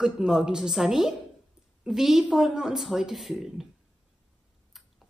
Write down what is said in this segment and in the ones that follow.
Guten Morgen, Susanni. Wie wollen wir uns heute fühlen?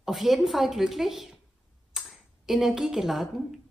Auf jeden Fall glücklich, energiegeladen,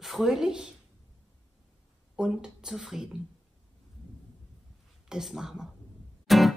fröhlich und zufrieden. Das machen wir.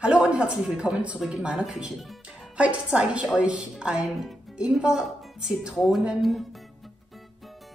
Hallo und herzlich willkommen zurück in meiner Küche. Heute zeige ich euch ein Ingwer, Zitronen,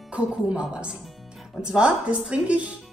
Kurkuma-Wasser. Und zwar, das trinke ich,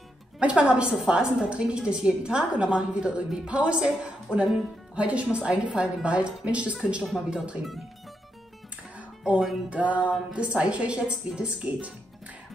manchmal habe ich so Phasen, da trinke ich das jeden Tag und dann mache ich wieder irgendwie Pause und dann, heute ist mir es eingefallen im Wald, Mensch, das könntest du doch mal wieder trinken. Und äh, das zeige ich euch jetzt, wie das geht.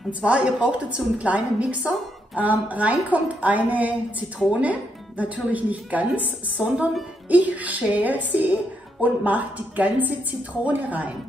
Und zwar, ihr braucht dazu einen kleinen Mixer. Ähm, rein eine Zitrone, natürlich nicht ganz, sondern ich schäle sie und mache die ganze Zitrone rein.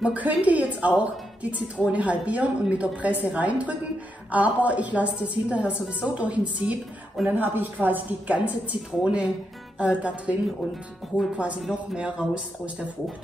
Man könnte jetzt auch die Zitrone halbieren und mit der Presse reindrücken, aber ich lasse das hinterher sowieso durch ein Sieb und dann habe ich quasi die ganze Zitrone äh, da drin und hole quasi noch mehr raus aus der Frucht.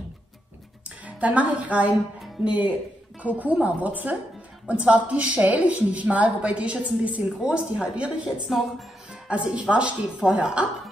Dann mache ich rein eine Kurkuma-Wurzel und zwar die schäle ich nicht mal, wobei die ist jetzt ein bisschen groß, die halbiere ich jetzt noch. Also ich wasche die vorher ab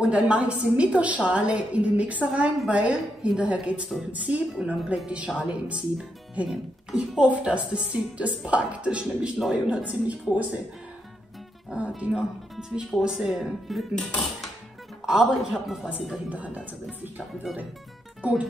und dann mache ich sie mit der Schale in den Mixer rein, weil hinterher geht es durch ein Sieb und dann bleibt die Schale im Sieb hängen. Ich hoffe, dass das Sieb das packt. Das ist nämlich neu und hat ziemlich große äh, Dinger, ziemlich große Lücken. Aber ich habe noch was in der Hinterhand, also wenn es nicht klappen würde. Gut,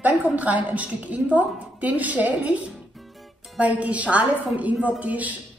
dann kommt rein ein Stück Ingwer. Den schäle ich, weil die Schale vom Ingwer, die ist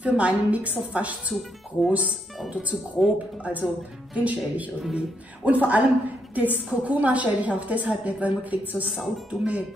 für meinen Mixer fast zu groß oder zu grob. Also den schäle ich irgendwie. Und vor allem das Kurkuma schäle ich auch deshalb nicht, weil man kriegt so saudumme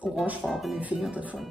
orangefarbene Finger davon.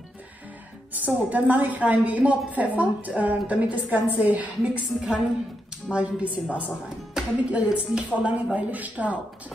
So, dann mache ich rein wie immer Pfeffer und äh, damit das Ganze mixen kann, mache ich ein bisschen Wasser rein. Damit ihr jetzt nicht vor Langeweile sterbt,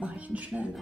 mache ich einen Schnelllauf.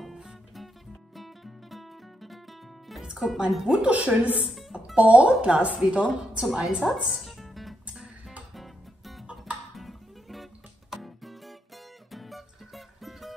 Jetzt kommt mein wunderschönes Ballglas wieder zum Einsatz.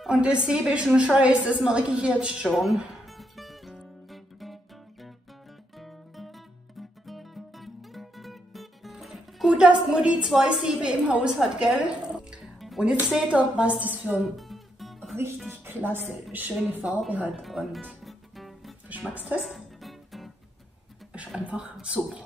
Und das Sieb ist ein Scheiß, das merke ich jetzt schon. Gut, dass Mutti zwei Siebe im Haus hat, gell? Und jetzt seht ihr, was das für eine richtig klasse, schöne Farbe hat. Und Geschmackstest ist einfach super.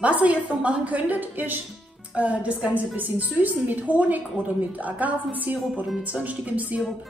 Was ihr jetzt noch machen könntet, ist äh, das Ganze ein bisschen süßen mit Honig oder mit Agavensirup oder mit sonstigem Sirup.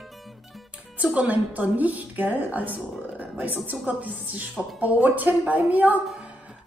Zucker nimmt er nicht, gell? Also äh, weißer Zucker, das ist verboten bei mir.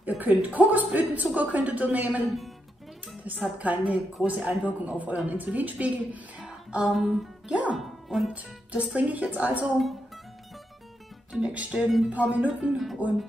Ihr könnt Kokosblütenzucker könntet ihr nehmen. Das hat keine große Einwirkung auf euren Insulinspiegel. Ähm, ja, und das trinke ich jetzt also die nächsten paar Minuten und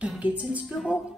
dann geht's ins Büro.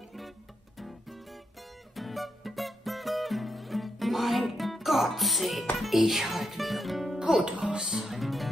Sehe ich halt wieder gut aus.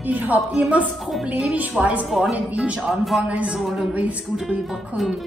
Ich habe immer das Problem, ich weiß gar nicht, wie ich anfangen soll und wie es gut rüberkommt.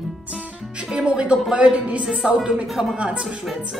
Ist immer wieder blöd, in diese saudumme Kamera zu schwätzen.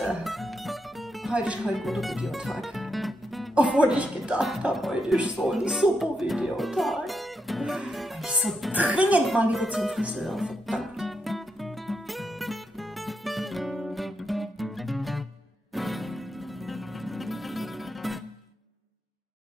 Heute ist kein guter Videotag. Obwohl ich gedacht habe, heute ist so ein super Videotag. Ich so dringend mal wieder zum Friseur. Verdammt.